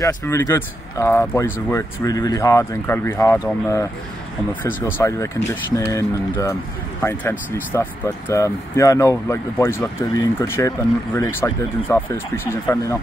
Yeah, it's been really good. Uh, boys have worked really, really hard, incredibly hard on the on the physical side of their conditioning and um, high intensity stuff. But um, yeah, I know like the boys look to be in good shape and really excited into our first pre-season friendly now.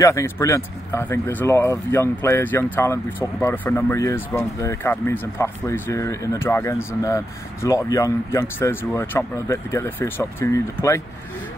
Yeah, I think it's brilliant. I think there's a lot of young players, young talent. We've talked about it for a number of years about the academies and pathways here in the Dragons, and uh, there's a lot of young youngsters who are chomping a bit to get their first opportunity to play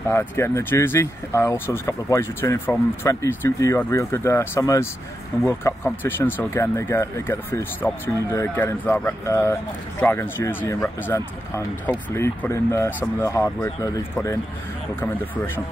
uh, to get in the jersey. Uh, also, there's a couple of boys returning from 20s duty who had real good uh, summers and World Cup competition. So again, they get they get the first opportunity to get into that rep, uh, Dragons jersey and represent, and hopefully put in uh, some of the hard work that they've put in will come into fruition.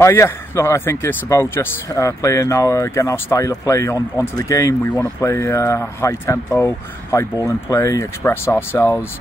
Uh, yeah, look, I think it's about just uh, playing our, getting our style of play on, onto the game. We want to play uh, high tempo, high ball in play, express ourselves,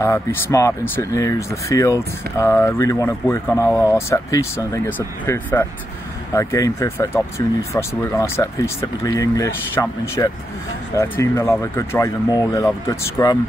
uh, be smart in certain areas of the field. Uh, really want to work on our, our set piece. And I think it's a perfect uh, game, perfect opportunity for us to work on our set piece. Typically English Championship uh, team, they'll have a good driving maul, they'll have a good scrum.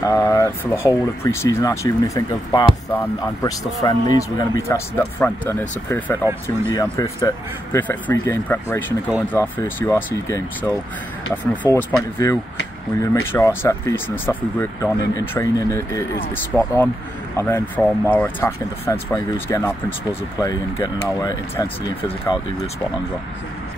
Uh, for the whole of pre-season actually when you think of Bath and, and, Bristol friendlies we're going to be tested up front and it's a perfect opportunity and perfect perfect three game preparation to go into our first URC game so uh, from a forwards point of view we're going to make sure our set piece and the stuff we've worked on in, in training is, is, spot on. And then from our attack and defence point of view, is getting our principles of play and getting our intensity and physicality really spot on as well.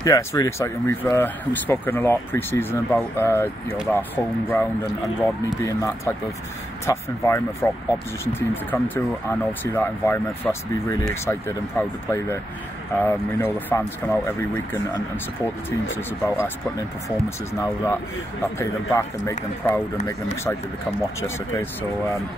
Yeah, it's really exciting. We've uh, we've spoken a lot pre-season about uh, you know that home ground and, and Rodney being that type of tough environment for op opposition teams to come to, and obviously that environment for us to be really excited and proud to play there. Um, we know the fans come out every week and, and, and, support the team, so it's about us putting in performances now that, that pay them back and make them proud and make them excited to come watch us. Okay, so um,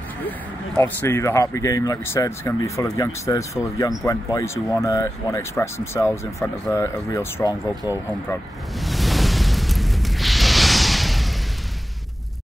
obviously the Hartpury game, like we said, is going to be full of youngsters, full of young Gwent boys who want to want to express themselves in front of a, a real strong vocal home crowd.